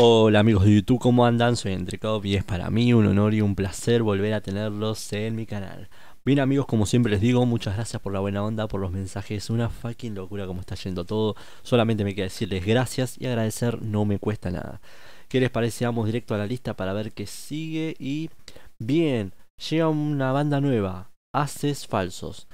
Hola amigos de YouTube, ¿cómo andan? Soy Entrecop y es para mí un honor y un placer volver a tenerlos en mi canal. Bien amigos, como siempre les digo, muchas gracias por la buena onda, por los mensajes, una fucking locura como está yendo todo. Solamente me queda decirles gracias y agradecer no me cuesta nada. ¿Qué les parece? Vamos directo a la lista para ver qué sigue y... Bien, llega una banda nueva, Haces Falsos.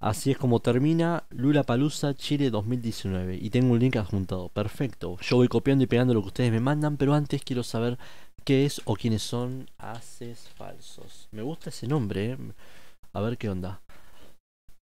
Así es como termina Lula Palusa Chile 2019. Y tengo un link adjuntado. Perfecto. Yo voy copiando y pegando lo que ustedes me mandan, pero antes quiero saber qué es o quiénes son Haces Falsos. Me gusta ese nombre, ¿eh? A ver qué onda.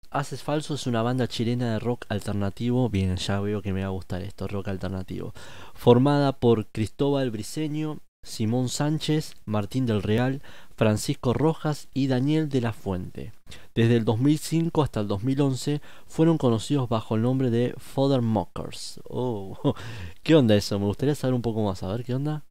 Haces Falsos es una banda chilena de rock alternativo. Bien, ya veo que me va a gustar esto, rock alternativo. Formada por Cristóbal Briseño, Simón Sánchez, Martín del Real, Francisco Rojas y Daniel de la Fuente. Desde el 2005 hasta el 2011 fueron conocidos bajo el nombre de Fodder Mockers. Oh, ¿qué onda eso? Me gustaría saber un poco más. A ver, ¿qué onda?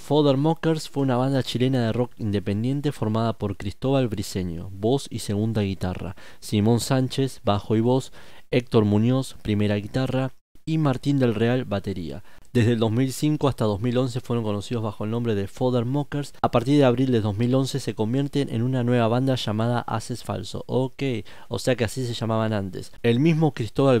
Mockers fue una banda chilena de rock independiente formada por Cristóbal Briseño, voz y segunda guitarra, Simón Sánchez, bajo y voz, Héctor Muñoz, primera guitarra, y Martín del Real, batería. Desde el 2005 hasta 2011 fueron conocidos bajo el nombre de Fodder Mockers. A partir de abril de 2011 se convierten en una nueva banda llamada Haces Falso. Ok, o sea que así se llamaban antes. El mismo Cristóbal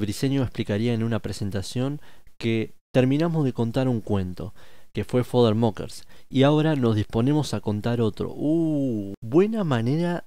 Briseño explicaría en una presentación que terminamos de contar un cuento que fue Fodder Mockers y ahora nos disponemos a contar otro. Uh, buena manera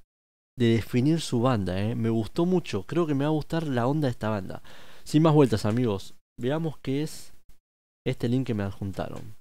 de definir su banda, eh. me gustó mucho, creo que me va a gustar la onda de esta banda. Sin más vueltas amigos, veamos qué es este link que me adjuntaron.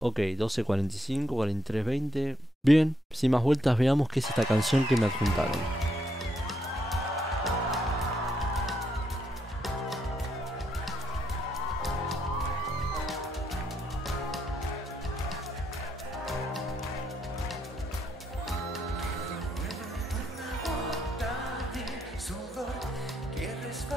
Ok, 12.45, 43.20. Bien, sin más vueltas veamos qué es esta canción que me adjuntaron.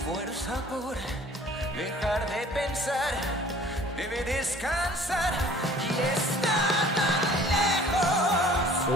Esfuerza por dejar de pensar, debe descansar y está tan lejos.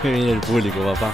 Que viene el público, papá.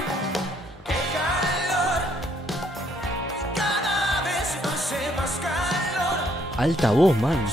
Alta voz, man.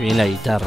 Bien la guitarra.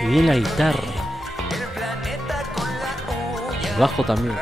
Que bien la guitarra. El bajo también.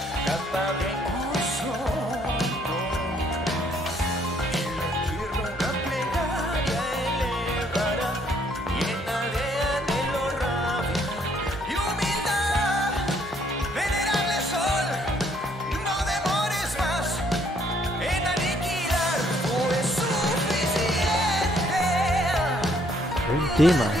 Tema.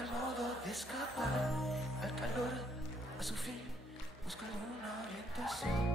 El modo de escapar al calor, a su fin, busca alguna orientación.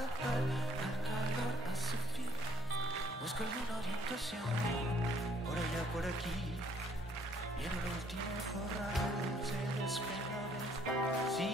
Escapar al calor, a su fin, busca alguna orientación. Por allá, por aquí. Y en el último corral se despega de sí.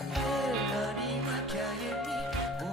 El animal que hay en mí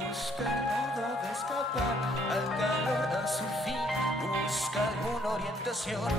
busca el modo de escapar al calor, a su fin, busca alguna orientación.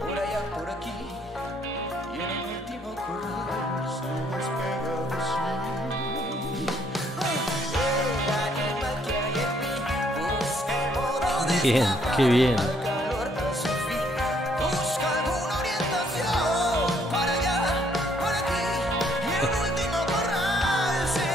Por allá, por aquí. Y en el último corral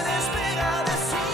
despega de sí.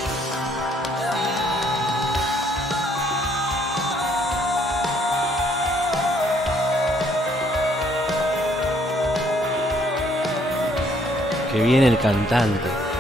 Que viene el cantante.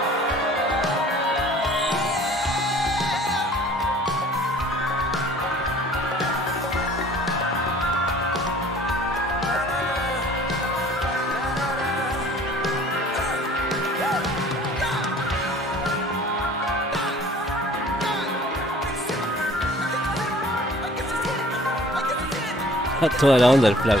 Toda la onda del flaco.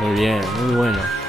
Muy bien, muy bueno.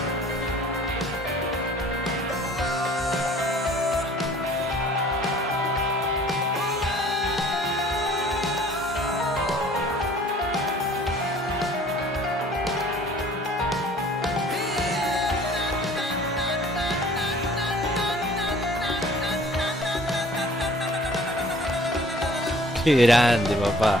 Qué grande, papá.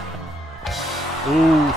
Uf,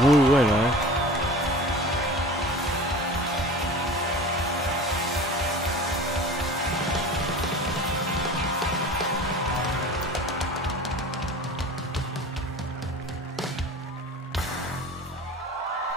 muy bueno, eh.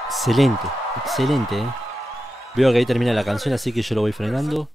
Excelente, excelente, eh. Veo que ahí termina la canción, así que yo lo voy frenando.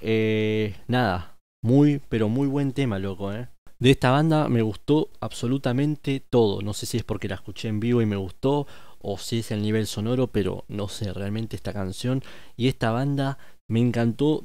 Eh, nada, muy, pero muy buen tema, loco, eh. De esta banda me gustó absolutamente todo. No sé si es porque la escuché en vivo y me gustó, o si es el nivel sonoro, pero no sé, realmente esta canción y esta banda me encantó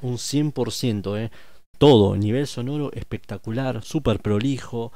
un 100%, eh. Todo, nivel sonoro espectacular, súper prolijo.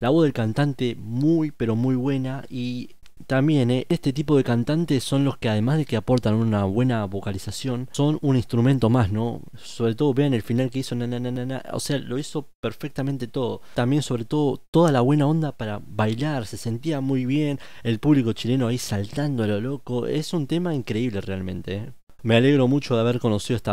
La voz del cantante muy, pero muy buena y también eh, este tipo de cantantes son los que además de que aportan una buena vocalización, son un instrumento más, ¿no? Sobre todo vean el final que hizo, na, o sea, lo hizo perfectamente todo. También sobre todo toda la buena onda para bailar, se sentía muy bien, el público chileno ahí saltando a lo loco, es un tema increíble realmente. ¿eh? Me alegro mucho de haber conocido esta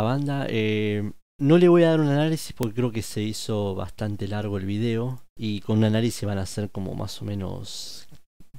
banda. eh, no le voy a dar un análisis porque creo que se hizo bastante largo el video y con un análisis van a ser como más o menos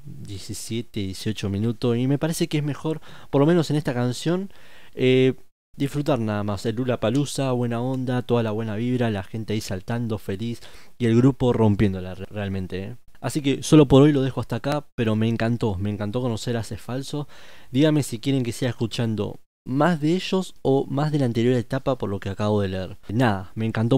17, 18 minutos y me parece que es mejor, por lo menos en esta canción, eh, disfrutar nada más. El Lula Palusa, buena onda, toda la buena vibra, la gente ahí saltando feliz y el grupo rompiéndola re- realmente. eh. Así que solo por hoy lo dejo hasta acá, pero me encantó, me encantó conocer a Hace Falso. Dígame si quieren que siga escuchando más de ellos o más de la anterior etapa por lo que acabo de leer. Nada, me encantó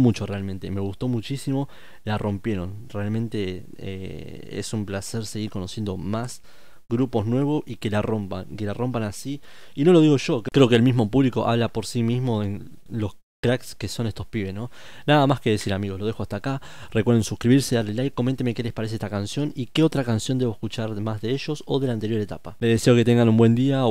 mucho realmente, me gustó muchísimo, la rompieron. Realmente eh, es un placer seguir conociendo más grupos nuevos y que la rompan, que la rompan así. Y no lo digo yo, creo que el mismo público habla por sí mismo en los cracks que son estos pibes, ¿no? Nada más que decir amigos, lo dejo hasta acá. Recuerden suscribirse, darle like, coméntenme qué les parece esta canción y qué otra canción debo escuchar más de ellos o de la anterior etapa. Les deseo que tengan un buen día o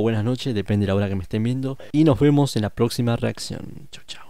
buenas noches, depende de la hora que me estén viendo. Y nos vemos en la próxima reacción. Chau chau.